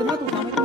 मत तो उठा मैं तो